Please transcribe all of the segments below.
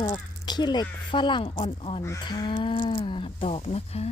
ดอกขี้เหล็กฝรั่งอ่อนๆค่ะ ดอกนะคะ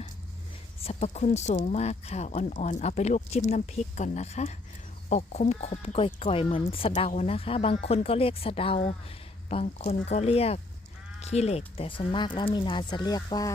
สรรพคุณสูงมากค่ะ อ่อนๆ เอาไปลวกจิ้มน้ำพริกก่อนนะคะ ออกขมๆก่อยๆ เหมือนสะเดานะคะ บางคนก็เรียกสะเดา บางคนก็เรียกขี้เหล็ก แต่ส่วนมากแล้วมีนาจะเรียกว่า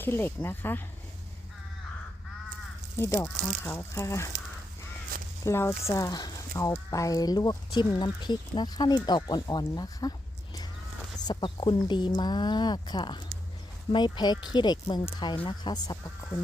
ขี้เหล็กนะคะนี่ดอกของเขาค่ะ เราจะเอาไปลวกจิ้มน้ำพริกนะคะ นี่ดอกอ่อนๆ นะคะ สรรพคุณดีมากค่ะ ไม่แพ้ขี้เหล็กเมืองไทยนะคะสรรพคุณ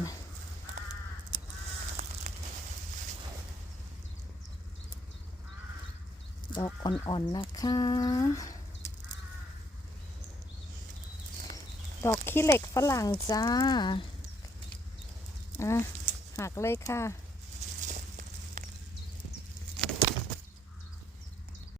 ดอกอ่อนๆนะคะ ดอกขี้เหล็กฝรั่งจ้า อะหักเลยค่ะ